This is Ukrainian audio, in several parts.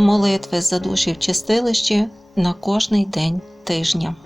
Молитви за душі в чистилищі на кожний день тижня.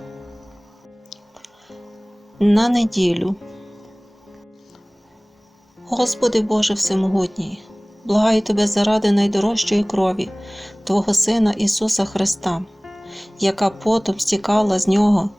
На неділю. Господи Боже Всемогутній, благаю Тебе заради найдорожчої крові Твого Сина Ісуса Христа, яка потом стікала з Нього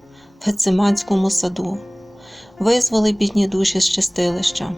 в Гециманському саду, визволи бідні душі з чистилища,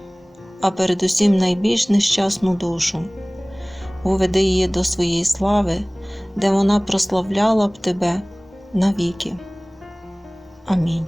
а передусім найбільш нещасну душу. Уведи її до своєї слави, де вона прославляла б Тебе навіки. Амінь.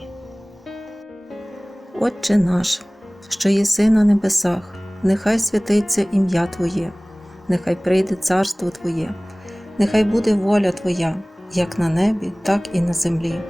Отче наш, що єси на небесах, нехай святиться ім'я Твоє, нехай прийде царство Твоє, нехай буде воля Твоя, як на небі, так і на землі.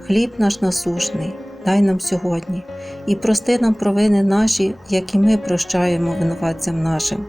Хліб наш насушний, дай нам сьогодні, і прости нам провини наші, як і ми прощаємо винуватцям нашим,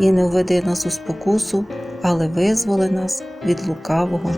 і не введи нас у спокусу, але визволи нас від лукавого.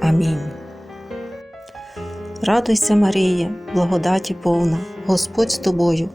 Амінь. Радуйся, Марія, благодаті повна, Господь з тобою,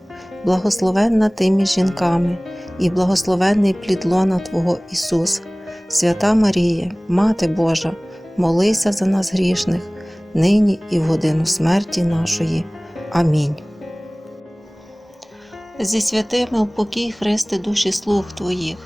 благословенна ти між жінками, і благословенний плід лона Твого Ісус. Свята Марія, Мати Божа, молися за нас грішних, нині і в годину смерті нашої. Амінь. Зі святими упокій Христи душі слуг Твоїх,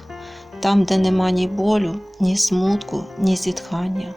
там, де нема ні болю, ні смутку, ні зітхання,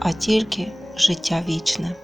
а тільки життя вічне.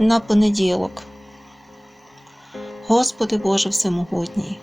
на понеділок. Господи Боже Всемогутній,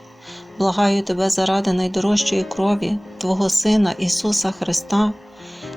благаю Тебе заради найдорожчої крові Твого Сина Ісуса Христа,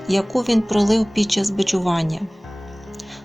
яку Він пролив під час бичування.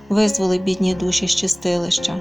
Визволи бідні душі з чистилища,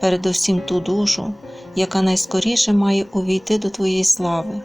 передусім ту душу, яка найскоріше має увійти до Твоєї слави,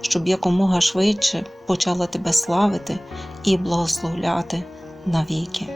щоб якомога швидше почала Тебе славити і благословляти навіки.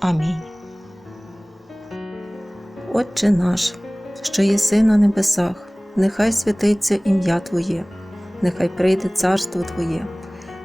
Амінь. Отче наш, що єси на небесах, нехай святиться ім'я Твоє, нехай прийде царство Твоє,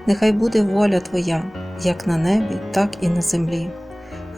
нехай буде воля Твоя, як на небі, так і на землі.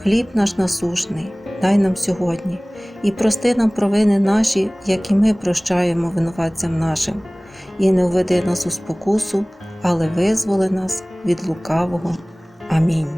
Хліб наш насушний, дай нам сьогодні, і прости нам провини наші, як і ми прощаємо винуватцям нашим, і не введи нас у спокусу, але визволи нас від лукавого. Амінь.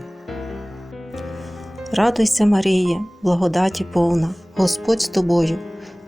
Радуйся, Марія, благодаті повна, Господь з тобою,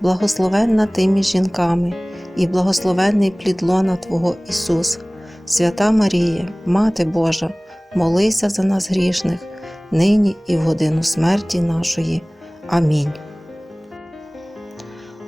благословенна ти між жінками, і благословенний плід лона Твого Ісус. Свята Марія, Мати Божа, молися за нас грішних, нині і в годину смерті нашої. Амінь.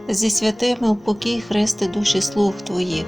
Зі святими упокій Христи душі слуг Твоїх,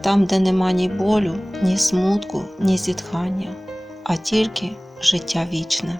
там, де нема ні болю, ні смутку, ні зітхання, а тільки життя вічне.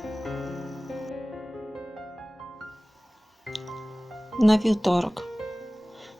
на вівторок.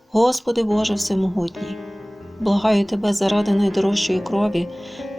Господи Боже Всемогутній, благаю Тебе заради найдорожчої крові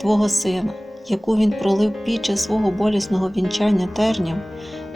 Твого Сина, яку Він пролив під час свого болісного вінчання терням,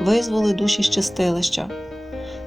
визволи душі з чистилища,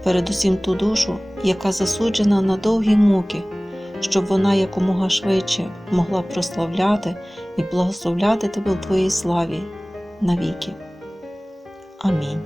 передусім ту душу, яка засуджена на довгі муки, щоб вона якомога швидше могла прославляти і благословляти Тебе в Твоїй славі навіки. Амінь.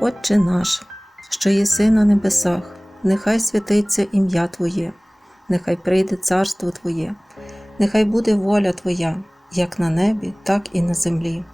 Отче наш що єси на небесах, нехай святиться ім'я Твоє, нехай прийде царство Твоє, нехай буде воля Твоя, як на небі, так і на землі.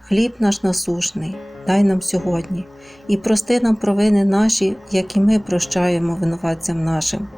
Хліб наш насушний, дай нам сьогодні, і прости нам провини наші, як і ми прощаємо винуватцям нашим,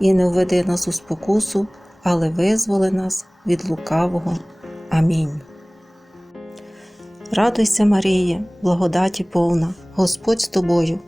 і не введи нас у спокусу, але визволи нас від лукавого. Амінь. Радуйся, Марія, благодаті повна, Господь з тобою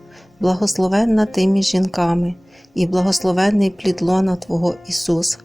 благословенна ти між жінками, і благословенний плід лона Твого Ісус.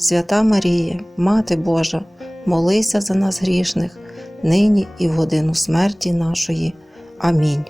Свята Марія, Мати Божа, молися за нас грішних, нині і в годину смерті нашої. Амінь.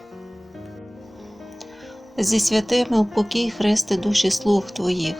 Зі святими упокій Христи душі слуг Твоїх,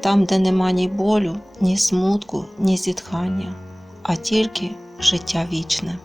там, де нема ні болю, ні смутку, ні зітхання, а тільки життя вічне.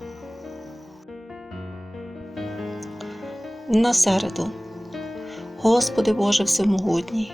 На середу. Господи Боже Всемогутній,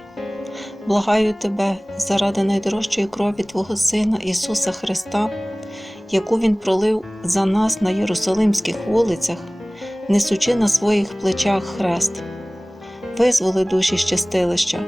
благаю Тебе заради найдорожчої крові Твого Сина Ісуса Христа, яку Він пролив за нас на Єрусалимських вулицях, несучи на своїх плечах хрест, визволи душі щастилища,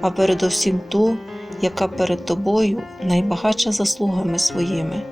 а передовсім ту, яка перед тобою найбагатша заслугами своїми,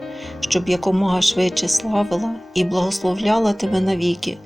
щоб якомога швидше славила і благословляла тебе навіки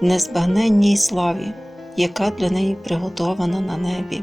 в незбагненній славі, яка для неї приготована на небі.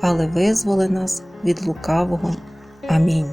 але визволи нас від лукавого. Амінь.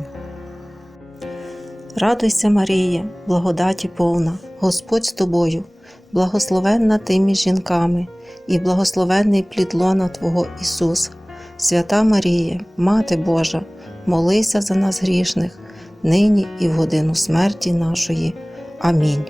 Радуйся, Марія, благодаті повна, Господь з тобою, благословенна ти між жінками, і благословенний плід лона Твого Ісус. Свята Марія, Мати Божа, молися за нас грішних, нині і в годину смерті нашої. Амінь.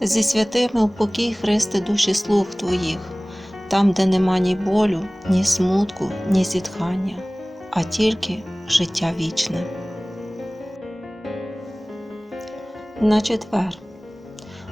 Зі святими упокій Христи душі слуг Твоїх, там, де нема ні болю, ні смутку, ні зітхання, а тільки життя вічне. На четвер.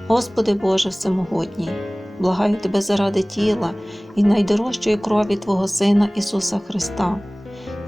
Господи Боже Всемогутній, благаю Тебе заради тіла і найдорожчої крові Твого Сина Ісуса Христа,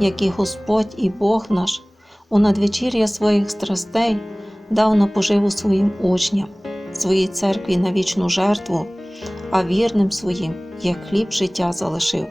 який Господь і Бог наш у надвечір'я своїх страстей дав на поживу своїм учням, своїй церкві на вічну жертву, а вірним своїм, як хліб життя залишив.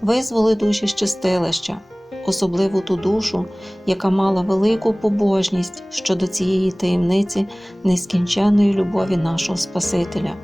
Визволи душі з чистилища, особливо ту душу, яка мала велику побожність щодо цієї таємниці нескінченної любові нашого Спасителя,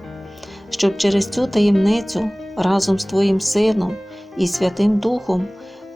щоб через цю таємницю разом з Твоїм Сином і Святим Духом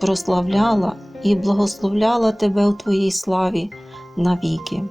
прославляла і благословляла Тебе у Твоїй славі навіки.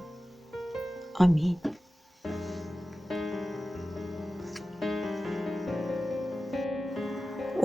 Амінь.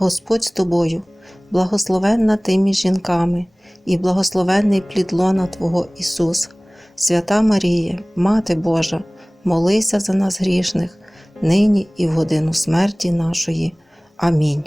Господь з тобою, благословенна ти між жінками, і благословенний плід лона Твого Ісус. Свята Марія, Мати Божа, молися за нас грішних, нині і в годину смерті нашої. Амінь.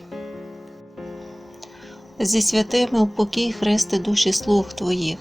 Зі святими упокій Христи душі слуг Твоїх,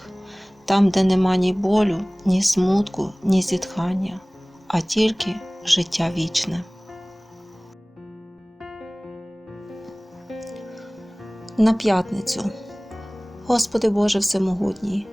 там, де нема ні болю, ні смутку, ні зітхання, а тільки життя вічне. На п'ятницю. Господи Боже Всемогутній,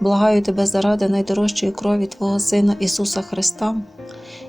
благаю Тебе заради найдорожчої крові Твого Сина Ісуса Христа,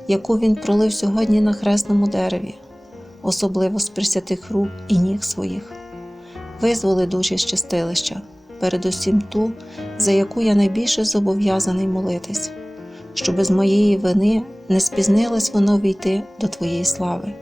яку Він пролив сьогодні на хресному дереві, особливо з присятих рук і ніг своїх. Визволи душі з чистилища, передусім ту, за яку я найбільше зобов'язаний молитись, щоб з моєї вини не спізнилось воно війти до Твоєї слави,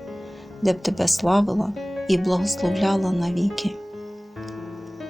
де б Тебе славила і благословляла навіки.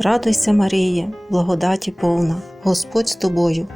Радуйся, Марія, благодаті повна, Господь з тобою,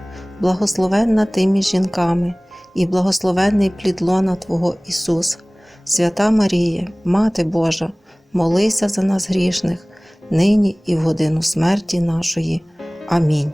благословенна ти між жінками, і благословенний плід лона Твого Ісус. Свята Марія, Мати Божа, молися за нас грішних, нині і в годину смерті нашої. Амінь.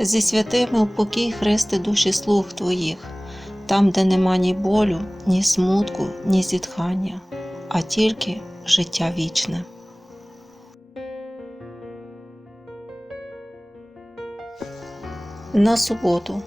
Зі святими упокій Христи душі слуг Твоїх, там, де нема ні болю, ні смутку, ні зітхання, а тільки життя вічне. На суботу,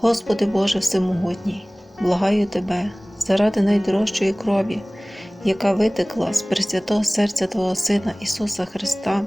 Господи Боже Всемогутній, благаю Тебе заради найдорожчої крові, яка витекла з пресвятого серця Твого Сина Ісуса Христа,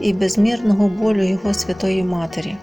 і безмірного болю Його Святої Матері.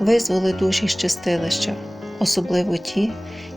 Визволи душі з чистилища, особливо ті,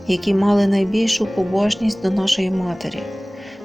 які мали найбільшу побожність до нашої Матері,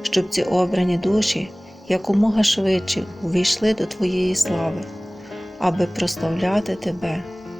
щоб ці обрані душі якомога швидше увійшли до Твоєї слави, аби прославляти Тебе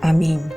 Амінь.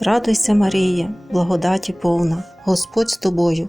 Радуйся, Марія, благодаті повна, Господь з тобою,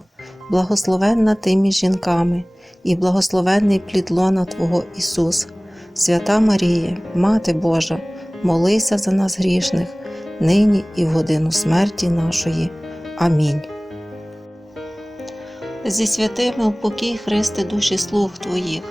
благословенна ти між жінками, і благословенний плід лона Твого Ісус. Свята Марія, Мати Божа, молися за нас грішних, нині і в годину смерті нашої. Амінь. Зі святими упокій Христе душі слуг Твоїх,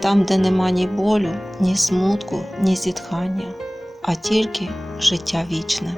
там, де нема ні болю, ні смутку, ні зітхання, а тільки життя вічне.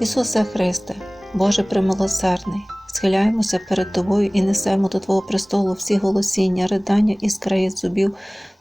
Ісусе Христе, Боже премилосердний, схиляємося перед Тобою і несемо до Твого престолу всі голосіння, ридання і скреї зубів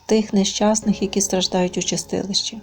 тих нещасних, які страждають у чистилищі.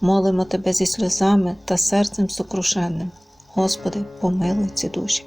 Молимо Тебе зі сльозами та серцем сокрушенним. Господи, помилуй ці душі.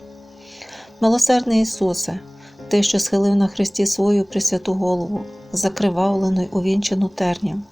Милосердний Ісусе, Ти, що схилив на Христі свою пресвяту голову, закривавлену й увінчену терням,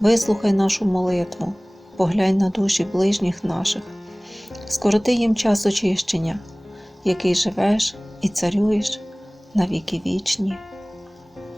вислухай нашу молитву, поглянь на душі ближніх наших, скороти їм час очищення, який живеш і царюєш на віки вічні.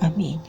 Амінь.